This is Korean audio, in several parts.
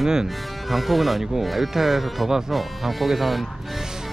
여기는 방콕은 아니고 아유타야에서 더 가서 방콕에서 한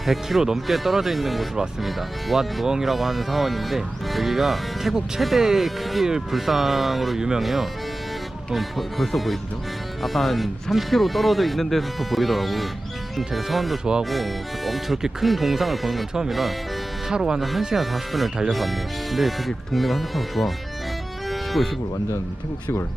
100km 넘게 떨어져 있는 곳으로 왔습니다. 왓 무엉이라고 하는 사원인데 여기가 태국 최대 크기의 불상으로 유명해요. 어, 벌- 벌써 보이시죠? 아까 한 3km 떨어져 있는 데서부터 보이더라고. 제가 사원도 좋아하고 엄- 저렇게 큰 동상을 보는 건 처음이라 차로 한 1시간 40분을 달려서 왔네요. 근데 되게 동네가 한적하고 좋아. 시골 시골 완전 태국 시골.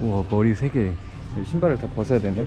우와 머리 3개 신발을 다 벗어야 되네.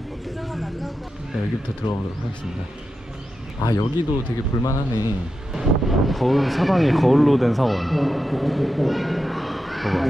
네, 여기부터 들어가도록 하겠습니다. 아 여기도 되게 볼만하네. 거울 사방이 거울로 된 사원. 봐봐.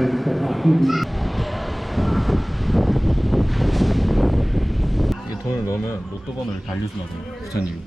이게 돈을 넣으면 로또 번호를 달려주거든요. 부처님이.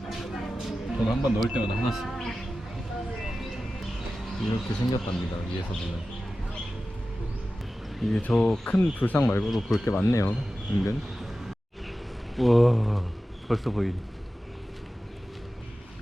돈한 번 넣을 때마다 하나씩. 이렇게 생겼답니다. 위에서 보면. 이게 저 큰 불상 말고도 볼 게 많네요. 은근. 우와, 벌써 보이네.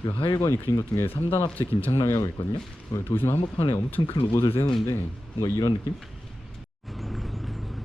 그 하일권이 그린 것 중에 3단 합체 김창남이라고 있거든요. 어, 도심 한복판에 엄청 큰 로봇을 세우는데 뭔가 이런 느낌?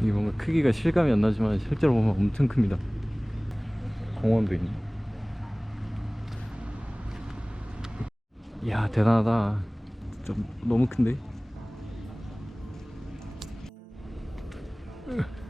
이게 뭔가 크기가 실감이 안 나지만 실제로 보면 엄청 큽니다. 공원도 있네. 이야 대단하다. 좀 너무 큰데?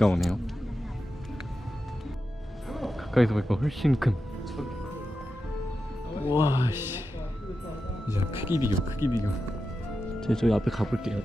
비가 오네요. 가까이서 보니까 훨씬 큰. 와 씨. 이제 크기 비교, 크기 비교. 제가 저기 앞에 가볼게요.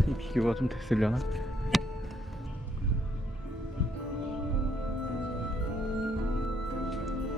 크기 비교가 좀 됐으려나?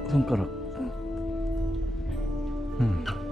손가락. 음.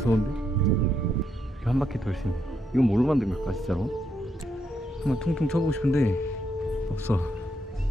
무서운데? 이거 한 바퀴 돌수 있네. 이건 뭘로 만든 걸까, 진짜로? 한번 퉁퉁 쳐보고 싶은데, 없어.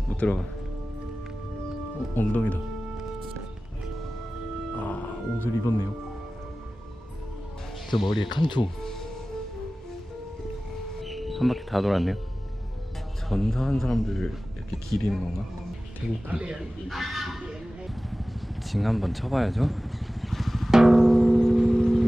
못 들어가. 어, 엉덩이다. 아, 옷을 입었네요. 저 머리에 칸초. 한 바퀴 다 돌았네요. 전사한 사람들 이렇게 기리는 건가? 태국군. 징 한번 쳐봐야죠.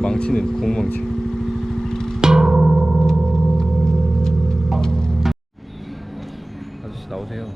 망치는 공망치. 아저씨 나오세요.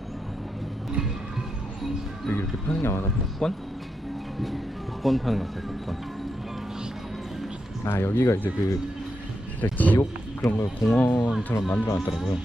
여기 이렇게 파는 게 아마도 복권? 복권 파는 것 같아요. 복권. 아 여기가 이제 그 지옥 그런 걸 공원처럼 만들어 놨더라고요.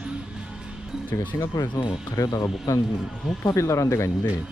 제가 싱가포르에서 가려다가 못 간 호파빌라라는 데가 있는데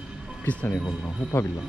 비슷하네요 거기랑 호파빌라.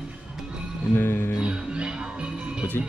얘는 뭐지?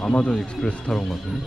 아마존 익스프레스 타러 온 것 같은데?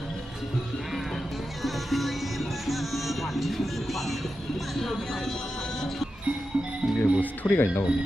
이게 뭐 스토리가 있나 보네.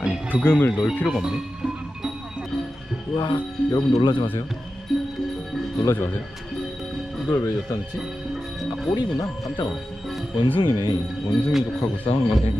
아니, 부금을 넣을 필요가 없네. 우와, 여러분 놀라지 마세요. 놀라지 마세요. 이걸 왜 여기다 넣지? 아, 꼬리구나. 깜짝 놀랐어. 원숭이네. 원숭이 독하고 싸우는 거네.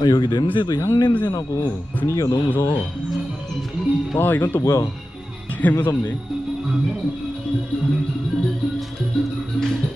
아, 여기 냄새도 향 냄새 나고 분위기가 너무 무서워. 와, 이건 또 뭐야? 개 무섭네.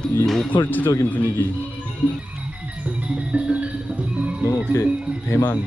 이 오컬트적인 분위기. 너는 어떻게 배만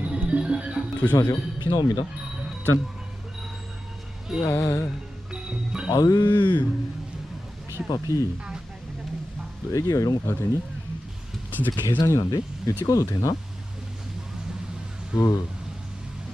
조심하세요. 피 나옵니다. 짠. 으아. 아으. 피봐 피. 너 애기가 이런 거 봐도 되니? 진짜 개잔인한데? 이거 찍어도 되나? 으.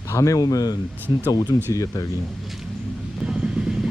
밤에 오면 진짜 오줌 지리겠다 여기.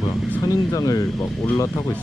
뭐야 선인장을 막 올라타고 있어.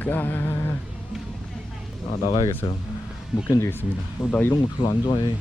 까. 아 나가야겠어요. 못 견디겠습니다. 어, 나 이런 거 별로 안 좋아해.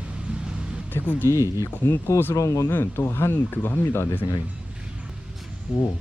태국이 이 공포스러운 거는 또 한 그거 합니다 내 생각에. 오.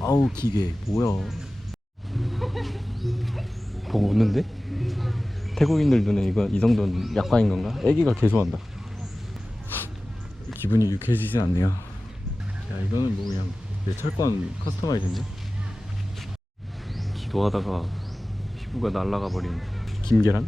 아우 기계 뭐야? 보고 웃는데? 태국인들 눈에 이거 이 정도는 약과인 건가? 애기가 개좋아한다. 기분이 유쾌해지진 않네요. 야 이거는 뭐 그냥 내 철권 커스터마이즈인데? 기도하다가 피부가 날아가 버린 김계란?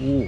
오.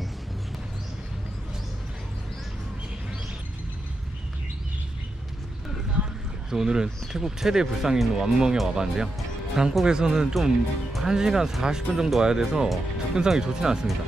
그래서 오늘은 태국 최대 불상인 완멍에 와봤는데요. 방콕에서는 좀 1시간 40분 정도 와야 돼서 접근성이 좋지는 않습니다.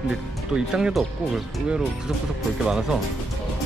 근데 또 입장료도 없고 의외로 구석구석 볼 게 많아서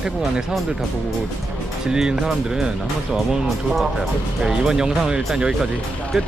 태국 안에 사원들 다 보고 질린 사람들은 한 번쯤 와보면 좋을 것 같아요. 네, 이번 영상은 일단 여기까지 끝.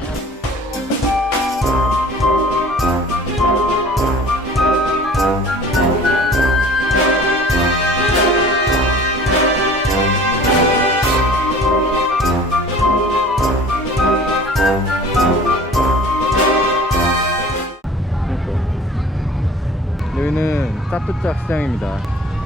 짜뚜짝 시장입니다.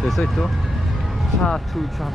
여기 써있죠? 차투차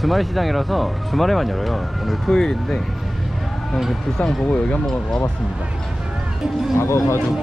주말 시장이라서 주말에만 열어요. 오늘 토요일인데 저는 그 불상 보고 여기 한번 와봤습니다. 악어 가죽.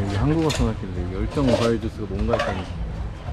여기 한국어 써놨길래 열정 과일 주스가 뭔가 했더니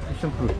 패션 프루트.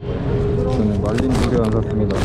저는 말린 두개 안 샀습니다.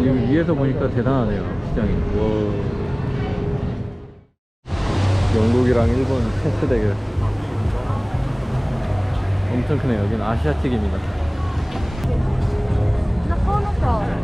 이 위에서 보니까 대단하네요 시장이. 와. 영국이랑 일본 테스트 대결. 엄청 크네요. 여기는 아시아틱입니다.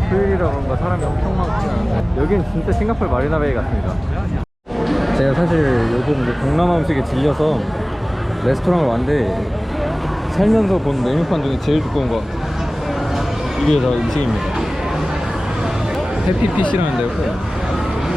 토요일이라 그런가 사람이 엄청 많고 여긴 진짜 싱가포르 마리나베이 같습니다. 제가 사실 요즘 동남아 음식에 질려서 레스토랑을 왔는데 살면서 본 메뉴판 중에 제일 두꺼운 거 이게 다 음식입니다. 해피피시라는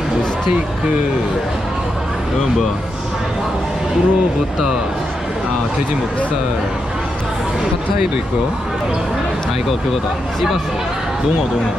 뭐 스테이크 이건 뭐야? 꾸로보따 아 돼지 목살 팟타이도 있고요 아 이거 그거다. 씨바스. 농어 농어.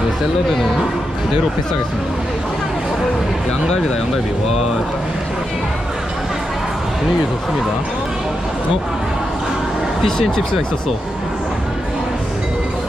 그리고 샐러드는 그대로 패스하겠습니다. 양갈비다 양갈비. 와. 분위기 좋습니다. 어? 피시앤칩스가 있었어.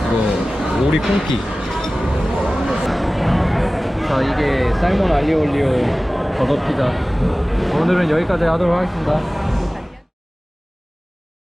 이거 오리 콩피. 자 이게 살몬 알리올리오. 버거 피자. 오늘은 여기까지 하도록 하겠습니다